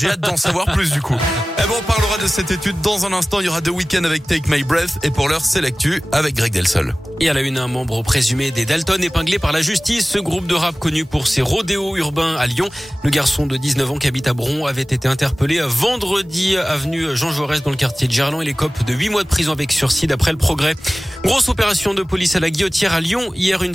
J'ai hâte d'en savoir plus du coup. Eh ben, on parlera de cette étude dans un instant. Il y aura deux week-ends avec Take My Breath et pour l'heure, c'est l'actu avec Greg Delsol. Et à la une, un membre présumé des Dalton épinglé par la justice. Ce groupe de rap connu pour ses rodéos urbains à Lyon. Le garçon de 19 ans qui habite à Bron avait été interpellé vendredi avenue Jean Jaurès dans le quartier de Gerland. Il écope de 8 mois de prison avec sursis d'après le progrès. Grosse opération de police à la guillotière à Lyon. Hier, une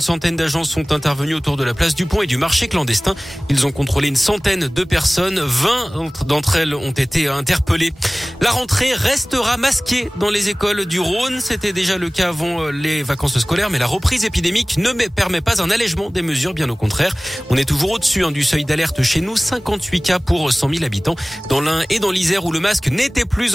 centaine d'agents sont intervenus autour de la place du pont et du marché clandestin. Ils ont contrôlé une centaine de personnes. 20 d'entre elles ont été interpellées. La rentrée restera masquée dans les écoles du Rhône. C'était déjà le cas avant euh, les vacances scolaires, mais la reprise épidémique ne permet pas un allègement des mesures, bien au contraire. On est toujours au-dessus hein, du seuil d'alerte chez nous, 58 cas pour 100 000 habitants. Dans l'Ain et dans l'Isère où le masque n'était plus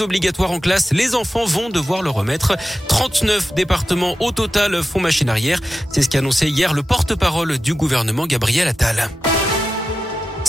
obligatoire en classe, les enfants vont devoir le remettre. 39 départements au total font machine arrière. C'est ce qu'a annoncé hier le porte-parole du gouvernement, Gabriel Attal.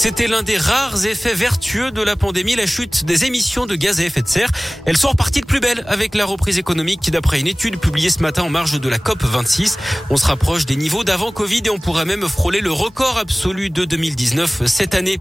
C'était l'un des rares effets vertueux de la pandémie, la chute des émissions de gaz à effet de serre. Elles sont reparties de plus belle avec la reprise économique d'après une étude publiée ce matin en marge de la COP 26. On se rapproche des niveaux d'avant Covid et on pourrait même frôler le record absolu de 2019 cette année.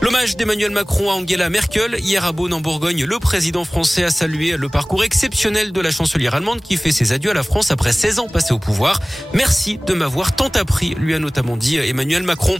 L'hommage d'Emmanuel Macron à Angela Merkel. Hier à Beaune en Bourgogne, le président français a salué le parcours exceptionnel de la chancelière allemande qui fait ses adieux à la France après 16 ans passés au pouvoir. Merci de m'avoir tant appris, lui a notamment dit Emmanuel Macron.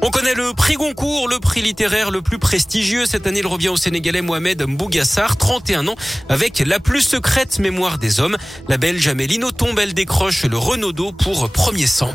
On connaît le prix Goncourt, le prix littéraire le plus prestigieux. Cette année, il revient au Sénégalais Mohamed Mbougassar, 31 ans, avec la plus secrète mémoire des hommes. La Belge Amélie Nothomb, elle décroche le Renaudot pour premier sang.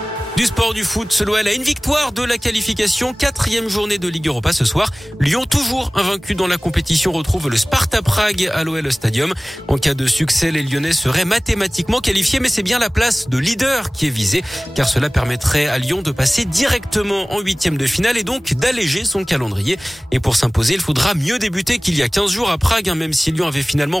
Du sport du foot, l'OL a une victoire de la qualification. Quatrième journée de Ligue Europa ce soir. Lyon, toujours invaincu dans la compétition, retrouve le Sparta Prague à l'OL Stadium. En cas de succès, les Lyonnais seraient mathématiquement qualifiés, mais c'est bien la place de leader qui est visée, car cela permettrait à Lyon de passer directement en huitième de finale et donc d'alléger son calendrier. Et pour s'imposer, il faudra mieux débuter qu'il y a 15 jours à Prague, hein, même si Lyon avait finalement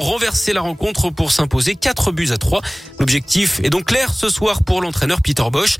renversé la rencontre pour s'imposer 4 buts à 3. L'objectif est donc clair ce soir pour l'entraîneur Peter Bosch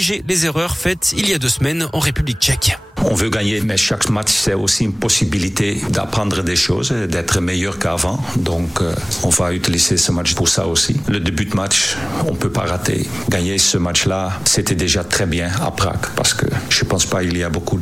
les erreurs faites il y a deux semaines en République tchèque. On veut gagner, mais chaque match, c'est aussi une possibilité d'apprendre des choses, d'être meilleur qu'avant. Donc, euh, on va utiliser ce match pour ça aussi. Le début de match, on peut pas rater. Gagner ce match-là, c'était déjà très bien à Prague, parce que je pense pas il y a beaucoup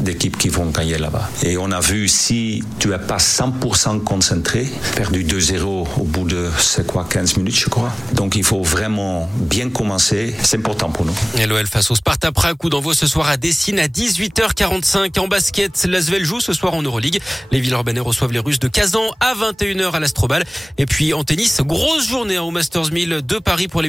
d'équipes qui vont gagner là-bas. Et on a vu si tu es pas 100% concentré, perdu 2-0 au bout de, c'est quoi, 15 minutes, je crois. Donc, il faut vraiment bien commencer. C'est important pour nous. Et l'OL face au Sparta Prague, coup d'envoi ce soir à Dessine à 18h. 45 en basket. L'Asvel joue ce soir en Euroleague. Les Villeurbanais reçoivent les Russes de Kazan à 21h à l'Astrobal. Et puis en tennis, grosse journée hein, au Masters 1000 de Paris pour les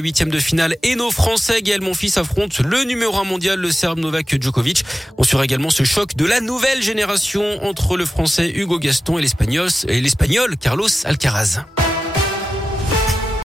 huitièmes de finale. Et nos Français, Gaël Monfils affrontent le numéro 1 mondial, le Serbe Novak Djokovic. On suivra également ce choc de la nouvelle génération entre le Français Hugo Gaston et l'Espagnol, et l'Espagnol Carlos Alcaraz.